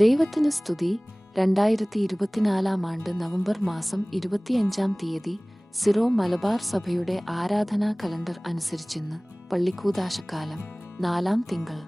ദൈവത്തിന് സ്തുതി. രണ്ടായിരത്തി ഇരുപത്തിനാലാം ആണ്ട് നവംബർ മാസം ഇരുപത്തിയഞ്ചാം തീയതി സിറോ മലബാർ സഭയുടെ ആരാധനാ കലണ്ടർ അനുസരിച്ചിന്ന് പള്ളിക്കൂതാശക്കാലം നാലാം തിങ്കൾ.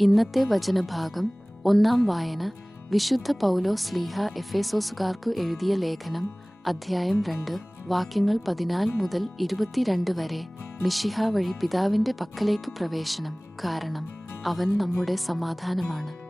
ഇന്നത്തെ വചനഭാഗം ഒന്നാം വായന വിശുദ്ധ പൗലോ സ്ലീഹ എഫേസോസുകാർക്കു എഴുതിയ ലേഖനം അധ്യായം രണ്ട് വാക്യങ്ങൾ പതിനാല് മുതൽ ഇരുപത്തിരണ്ട് വരെ മിഷിഹ വഴി പിതാവിന്റെ പക്കലേക്ക് പ്രവേശനം കാരണം അവൻ നമ്മുടെ സമാധാനമാണ്.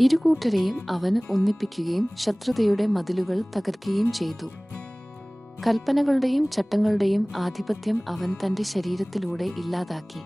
ഇരുകൂട്ടരെയും അവന് ഒന്നിപ്പിക്കുകയും ശത്രുതയുടെ മതിലുകൾ തകർക്കുകയും ചെയ്തു. കൽപ്പനകളുടെയും ചട്ടങ്ങളുടെയും ആധിപത്യം അവൻ തന്റെ ശരീരത്തിലൂടെ ഇല്ലാതാക്കി.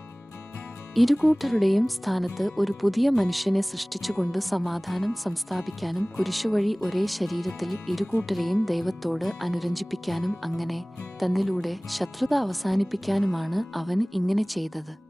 ഇരുകൂട്ടരുടെയും സ്ഥാനത്ത് ഒരു പുതിയ മനുഷ്യനെ സൃഷ്ടിച്ചുകൊണ്ട് സമാധാനം സംസ്ഥാപിക്കാനും കുരിശുവഴി ഒരേ ശരീരത്തിൽ ഇരുകൂട്ടരെയും ദൈവത്തോട് അനുരഞ്ജിപ്പിക്കാനും അങ്ങനെ തന്നിലൂടെ ശത്രുത അവസാനിപ്പിക്കാനുമാണ് അവൻ ഇങ്ങനെ ചെയ്തത്.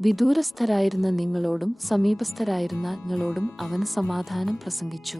വിദൂരസ്ഥരായിരുന്ന നിങ്ങളോടും സമീപസ്ഥരായിരുന്ന നിങ്ങളോടും അവൻ സമാധാനം പ്രസംഗിച്ചു.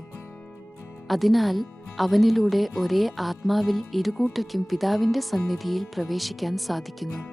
അതിനാൽ അവനിലൂടെ ഒരേ ആത്മാവിൽ ഇരുകൂട്ടയ്ക്കും പിതാവിന്റെ സന്നിധിയിൽ പ്രവേശിക്കാൻ സാധിക്കുന്നു.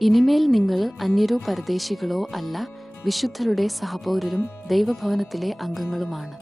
ഇനിമേൽ നിങ്ങൾ അന്യരോ പരദേശികളോ അല്ല വിശുദ്ധരുടെ സഹപൗരരും ദൈവഭവനത്തിലെ അംഗങ്ങളുമാണ്.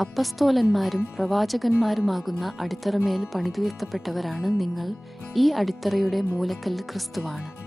അപ്പസ്തോലന്മാരും പ്രവാചകന്മാരുമാകുന്ന അടിത്തറമേൽ പണിതുയർത്തപ്പെട്ടവരാണ് നിങ്ങൾ ഈ അടിത്തറയുടെ മൂലക്കല്ല് ക്രിസ്തുവാണ്.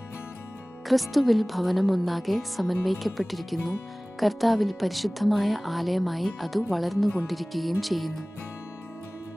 ക്രിസ്തുവിൽ ഭവനമൊന്നാകെ സമന്വയിക്കപ്പെട്ടിരിക്കുന്നു. കർത്താവിൽ പരിശുദ്ധമായ ആലയമായി അത് വളർന്നുകൊണ്ടിരിക്കുകയും ചെയ്യുന്നു.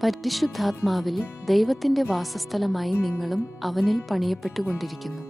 പരിശുദ്ധാത്മാവിൽ ദൈവത്തിന്റെ വാസസ്ഥലമായി നിങ്ങളും അവനിൽ പണിയപ്പെട്ടുകൊണ്ടിരിക്കുന്നു.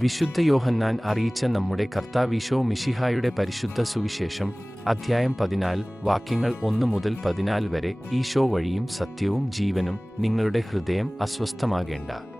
വിശുദ്ധ യോഹന്നാൻ അറിയിച്ച നമ്മുടെ കർത്താവിശോ മിഷിഹായുടെ പരിശുദ്ധ സുവിശേഷം അധ്യായം പതിനാല് വാക്യങ്ങൾ ഒന്ന് മുതൽ പതിനാല് വരെ ഈശോ വഴിയും സത്യവും ജീവനും നിങ്ങളുടെ ഹൃദയം അസ്വസ്ഥമാകേണ്ട.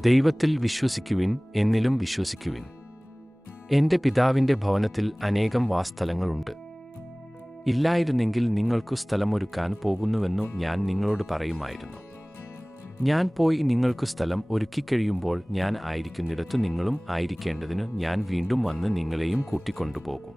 ദൈവത്തിൽ വിശ്വസിക്കുവിൻ എന്നിലും വിശ്വസിക്കുവിൻ. എന്റെ പിതാവിന്റെ ഭവനത്തിൽ അനേകം വാസ്ഥലങ്ങളുണ്ട് ഇല്ലായിരുന്നെങ്കിൽ നിങ്ങൾക്കു സ്ഥലമൊരുക്കാൻ പോകുന്നുവെന്നു ഞാൻ നിങ്ങളോട് പറയുമായിരുന്നു. ഞാൻ പോയി നിങ്ങൾക്കു സ്ഥലം ഒരുക്കിക്കഴിയുമ്പോൾ ഞാൻ ആയിരിക്കുന്നിടത്തു നിങ്ങളും ആയിരിക്കേണ്ടതിന് ഞാൻ വീണ്ടും വന്ന് നിങ്ങളെയും കൂട്ടിക്കൊണ്ടുപോകും.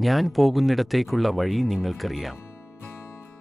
ഞാൻ പോകുന്നിടത്തേക്കുള്ള വഴി നിങ്ങൾക്കറിയാം.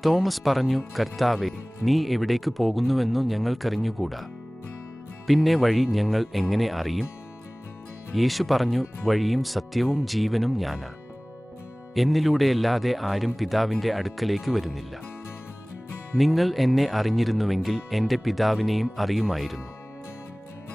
തോമസ് പറഞ്ഞു കർത്താവെ നീ എവിടേക്ക് പോകുന്നുവെന്നു ഞങ്ങൾക്കറിഞ്ഞുകൂടാ? പിന്നെ വഴി ഞങ്ങൾ എങ്ങനെ അറിയും? യേശു പറഞ്ഞു വഴിയും സത്യവും ജീവനും ഞാനാ. എന്നിലൂടെയല്ലാതെ ആരും പിതാവിന്റെ അടുക്കലേക്ക് വരുന്നില്ല. നിങ്ങൾ എന്നെ അറിഞ്ഞിരുന്നുവെങ്കിൽ എന്റെ പിതാവിനെയും അറിയുമായിരുന്നു.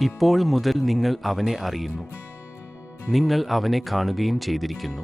ഇപ്പോൾ മുതൽ നിങ്ങൾ അവനെ അറിയുന്നു. നിങ്ങൾ അവനെ കാണുകയും ചെയ്തിരിക്കുന്നു.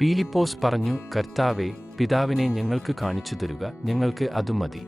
പീലിപ്പോസ് പറഞ്ഞു കർത്താവെ പിതാവിനെ ഞങ്ങൾക്ക് കാണിച്ചു തരുക ഞങ്ങൾക്ക് അത് മതി.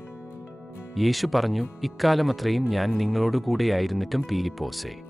യേശു പറഞ്ഞു ഇക്കാലമത്രയും ഞാൻ നിങ്ങളോടുകൂടെയായിരുന്നിട്ടും പീലിപ്പോസേ.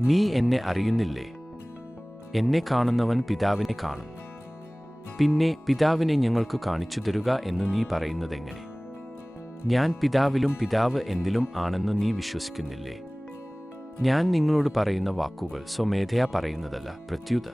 നീ എന്നെ അറിയുന്നില്ലേ? എന്നെ കാണുന്നവൻ പിതാവിനെ കാണും. പിന്നെ പിതാവിനെ ഞങ്ങൾക്ക് കാണിച്ചു തരുക എന്ന് നീ പറയുന്നതെങ്ങനെ? ഞാൻ പിതാവിലും പിതാവ് എന്നിലും ആണെന്ന് നീ വിശ്വസിക്കുന്നില്ലേ? ഞാൻ നിങ്ങളോട് പറയുന്ന വാക്കുകൾ സ്വമേധയാ പറയുന്നതല്ല പ്രത്യുത.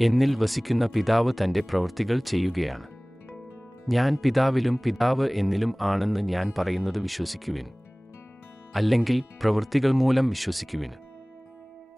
എന്നിൽ വസിക്കുന്ന പിതാവ് തന്റെ പ്രവൃത്തികൾ ചെയ്യുകയാണ്. ഞാൻ പിതാവിലും പിതാവ് എന്നിലും ആണെന്ന് ഞാൻ പറയുന്നത് വിശ്വസിക്കുവിൻ. അല്ലെങ്കിൽ പ്രവൃത്തികൾ മൂലം വിശ്വസിക്കുവിന്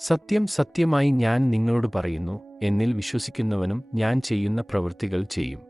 സത്യം സത്യമായി ഞാൻ നിങ്ങളോട് പറയുന്നു എന്നിൽ വിശ്വസിക്കുന്നവനും ഞാൻ ചെയ്യുന്ന പ്രവൃത്തികൾ ചെയ്യും.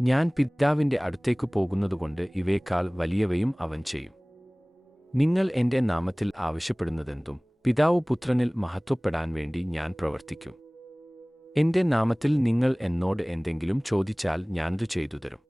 ഞാൻ പിതാവിന്റെ അടുത്തേക്ക് പോകുന്നതുകൊണ്ട് ഇവയേക്കാൾ വലിയവയും അവൻ ചെയ്യും. നിങ്ങൾ എന്റെ നാമത്തിൽ ആവശ്യപ്പെടുന്നതെന്തും പിതാവ് പുത്രനിൽ മഹത്വപ്പെടാൻ വേണ്ടി ഞാൻ പ്രവർത്തിക്കും. എന്റെ നാമത്തിൽ നിങ്ങൾ എന്നോട് എന്തെങ്കിലും ചോദിച്ചാൽ ഞാനത് ചെയ്തു തരും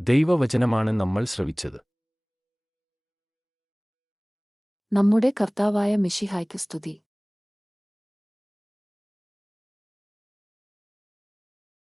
ദൈവവചനമാണ് നമ്മൾ ശ്രവിച്ചത്. നമ്മുടെ കർത്താവായ മിഷിഹായ്ക്ക് സ്തുതി.